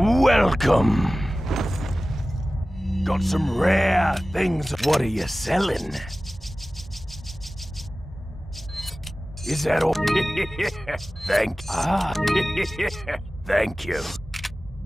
Welcome. Got some rare things. What are you selling? Is that all? Thank ah. Thank you.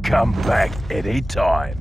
Come back anytime.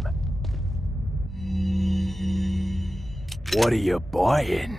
What are you buying?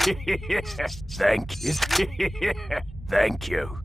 Thank you. Thank you.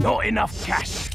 Not enough cash.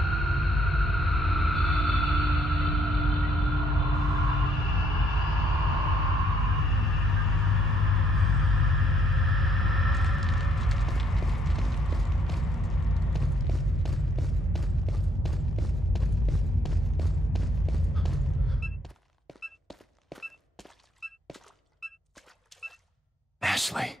Straight.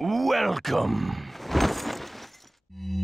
Welcome.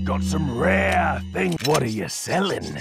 Got some rare things. What are you selling?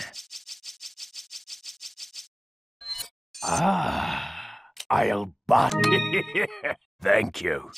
Ah, I'll buy. Thank you.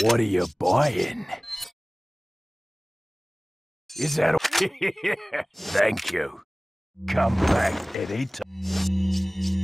What are you buying? Is that? Thank you. Come back anytime.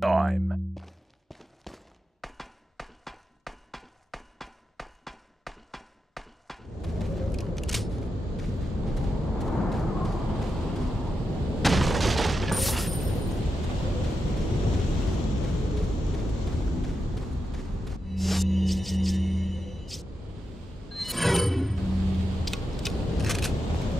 Time.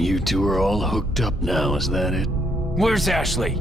You two are all hooked up now, is that it? Where's Ashley?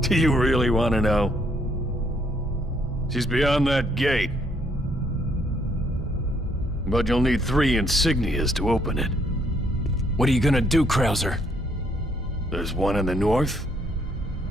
Do you really want to know? She's beyond that gate. But you'll need three insignias to open it. What are you gonna do, Krauser? There's one in the north,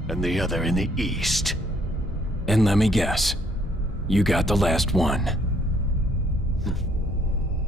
and the other in the east. And let me guess. You got the last one.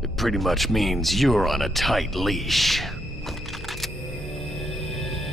It pretty much means you're on a tight leash.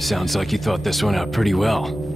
Sounds like you thought this one out pretty well.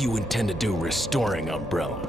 Do you intend to do restoring Umbrella?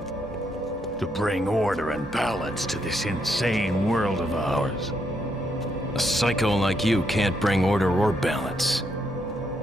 To bring order and balance to this insane world of ours. A psycho like you can't bring order or balance.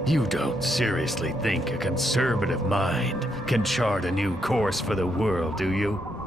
You don't seriously think a conservative mind can chart a new course for the world, do you?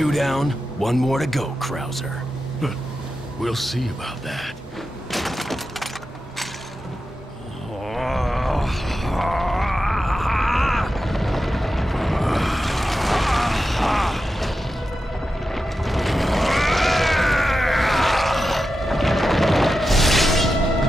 Two down, one more to go, Krauser. We'll see about that.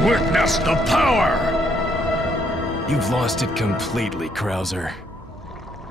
Witness the power! You've lost it completely, Krauser.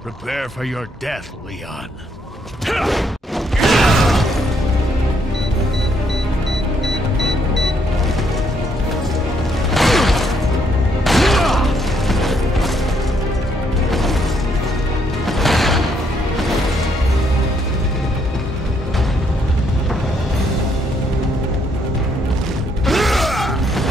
Prepare for your death, Leon.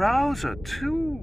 Krauser, too.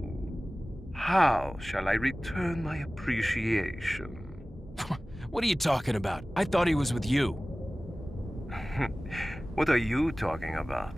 How shall I return my appreciation? what are you talking about? I thought he was with you. what are you talking about?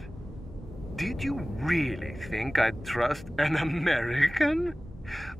Did you really think I'd trust an American?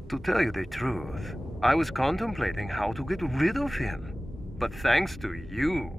To tell you the truth, I was contemplating how to get rid of him. But thanks to you,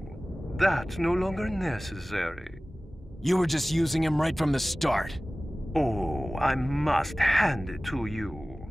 that's no longer necessary. You were just using him right from the start. Oh, I must hand it to you.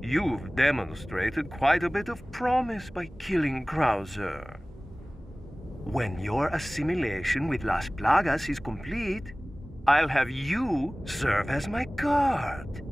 You've demonstrated quite a bit of promise by killing Krauser. When your assimilation with Las Plagas is complete, I'll have you serve as my guard.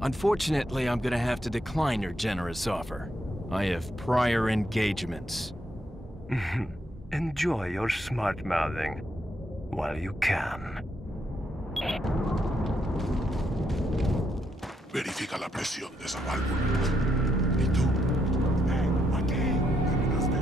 Unfortunately, I'm gonna have to decline your generous offer. I have prior engagements. Enjoy your smart-mouthing while you can. Verifica la presión de esa válvula. ¿Y tú? aquí. ¿Terminaste?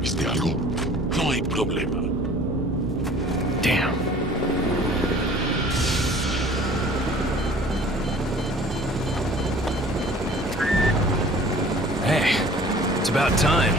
¿Viste algo? No hay problema. Damn. Hey, it's about time.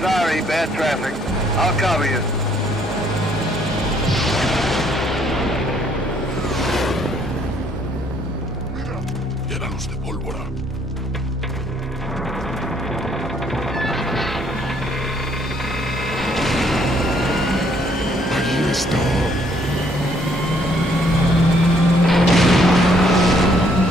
Sorry, bad traffic. I'll cover you.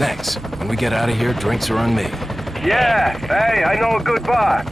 Thanks. When we get out of here, drinks are on me. Yeah, hey, I know a good bar.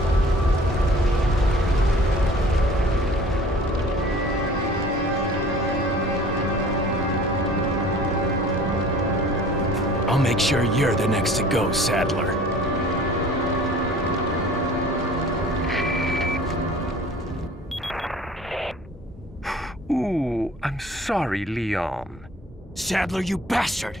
Make sure you're the next to go, Sadler. Ooh, I'm sorry, Leon. Sadler, you bastard!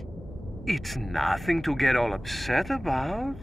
It's nothing to get all upset about.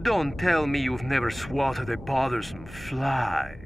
Don't tell me you've never swatted a bothersome fly.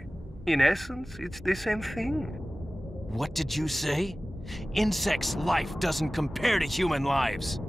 In essence, it's the same thing. What did you say? Insects' life doesn't compare to human lives.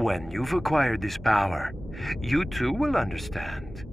When you've acquired this power, you too will understand.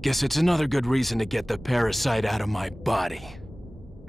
Guess it's another good reason to get the parasite out of my body.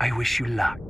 I wish you luck.